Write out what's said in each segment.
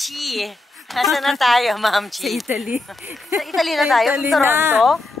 Chi. Nasaan na tayo, Ma'am Chi? Sa Italy. Sa Italy na tayo? Italy Toronto? Na.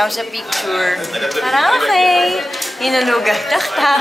Nakikita kita mo sa picture. Parang okay. Hinulugan. Takta.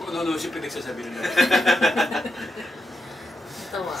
Kung ano siya pinagsasabi nila. Tawa.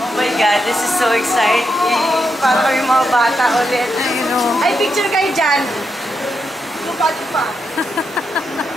Oh my God, this is so exciting. Para kami mga bata ulit. I know. Ay, picture kayo dyan. Lupa-lupa.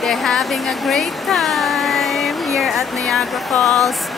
They're having a great time here at Niagara Falls,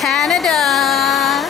Canada.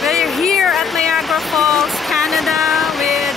We're here at Niagara Falls, Canada with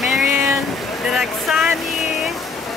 Marian Diragsani,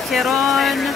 Chiron,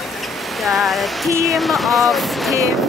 the team of TIFF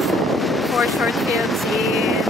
for short films in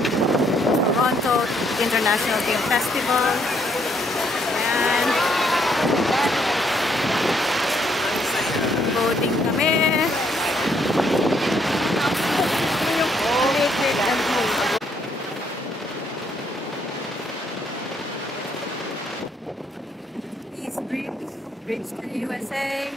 Toronto International Film Festival. And voting kami. East Bridge, Bridge to the USA.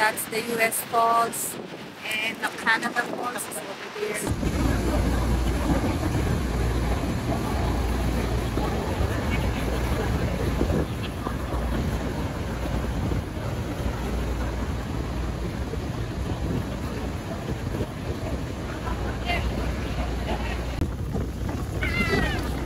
That's the US Falls. And the Canada Falls is over there.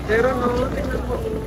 Hello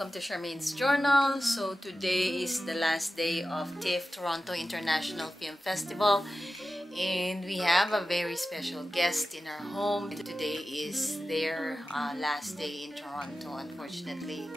welcome to Charmaine's Journal. So today is the last day of TIFF Toronto International Film Festival and we have a very special guest in our home. Today is their uh, last day in Toronto unfortunately.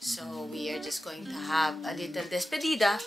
So we are just going to have a little despedida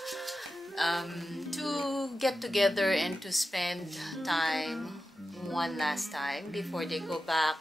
um, to get together and to spend time one last time before they go back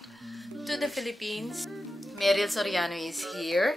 to the Philippines. Meryl Soriano is here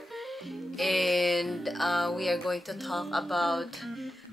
and uh, we are going to talk about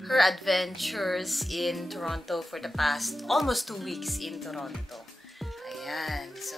her adventures in Toronto for the past almost two weeks in Toronto. Ayan, so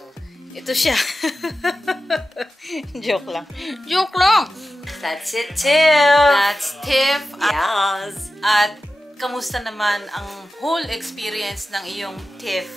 ito siya. Joke lang. Joke lang! That's it, Tiff. That's Tiff. Yes. At kamusta naman ang whole experience ng iyong TIFF?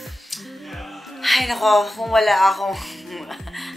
Ay, nako, kung wala akong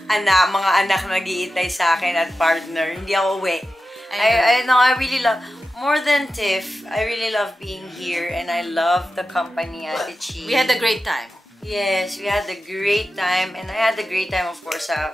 anak, mga anak na nag sa akin at partner, hindi ako uwi. I I, know. I, no, I really love, more than Tiff, I really love being here and I love the company at Chi. We had a great time. Yes, we had a great time and I had a great time of course sa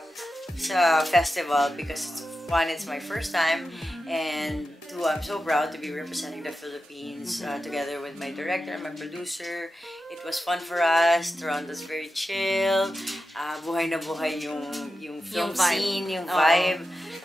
sa festival because it's, one, it's my first time and two, I'm so proud to be representing the Philippines uh, together with my director, my producer. It was fun for us. Toronto's very chill. Uh, buhay na buhay yung yung film Yung vibe. scene, yung Oo. vibe.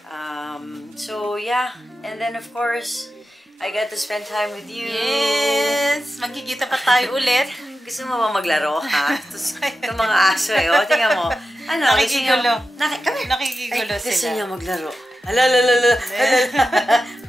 Um, so yeah, and then of course, I got to spend time with you. Yes! Magkikita pa tayo ulit. gusto mo ba maglaro, ha? Itong mga aso eh, oh, tingnan mo. Ano, gusto Nakikigulo. Naki, kami. Nakikigulo Ay, Gusto sila. niya maglaro. Hala.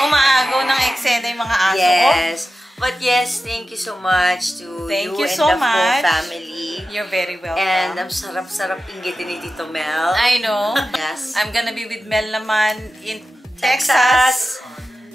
Umaagaw ng eksena yung mga aso ko. Yes. But yes, thank you so much to Thank you, you and so the much. whole family. You're very welcome. And ang sarap-sarap inggitin ni Tito Mel. I know. Yes. I'm gonna be with Mel naman in Texas. Texas,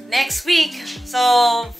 next week. So,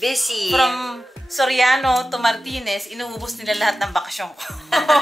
Busy. from Soriano to Martinez, inuubos nila lahat ng bakasyon ko.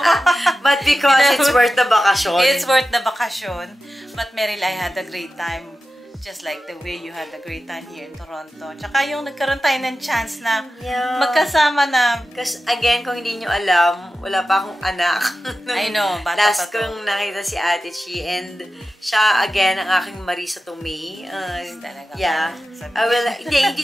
But because it's worth the bakasyon. It's worth the bakasyon. But Meryl, I had a great time. Just like the way you had a great time here in Toronto. Tsaka yung nagkaroon tayo ng chance na Yeah. magkasama na Because again, kung hindi nyo alam, wala pa akong anak. I know, bata Last pa to. kong nakita si Ate Chi and siya again ang aking Marisa Tomei. Uh, Talaga. yeah. I will, hindi, hindi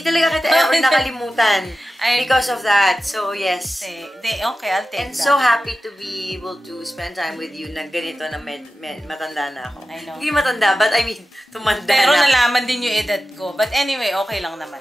talaga kita ever nakalimutan I- because of that. So, yes. De, okay, I'll take And that. so happy to be able to spend time with you na ganito na med, med, matanda na ako. I know. Hindi matanda, but I mean, tumanda Pero na. Nalaman din yung edad ko. But anyway, okay lang naman.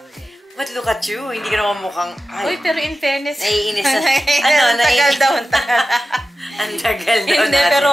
But look at you, hindi ka naman mukhang, Uy, ay, pero in fairness... Naiinis na- ano, ano, tagal naiinis- daw, ang tagal. ang tagal daw Hindi, natin. pero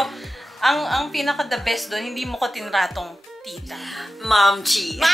ang ang pinaka the best doon, hindi mo ko tinratong tita. Mom Chi.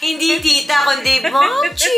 Hindi tita, kundi Mom Chi.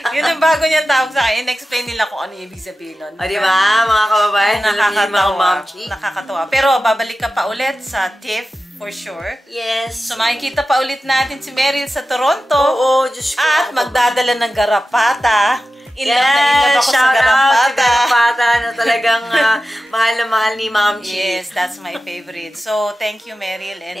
Yun ang bago niya tawag sa akin. In-explain nila kung ano ibig sabihin nun. O, di ba, mga kababayan, mga Nakakatawa. Nakakatawa. Pero babalik ka pa ulit sa TIFF for sure. Yes. So makikita pa ulit natin si Meryl sa Toronto. Oo, Diyos ko. At magdadala ng garapata. In love na in love Yes, ako sa garapata. Garapata na talagang ah, mahal na mahal ni Mom Chi. Yes, that's my favorite. So, thank you, Meryl. And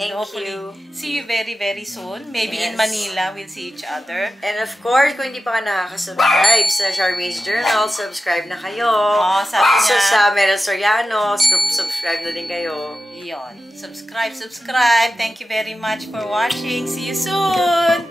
Thank hopefully, you. see you very, very soon. Maybe in Yes. Manila, we'll see each other. And of course, kung hindi pa ka nakaka-subscribe sa Charmaine's Journal, subscribe na kayo. Oo, sabi niya. sa Meryl Soriano, sub- subscribe na din kayo. Yon. Subscribe, subscribe. Thank you very much for watching. See you soon!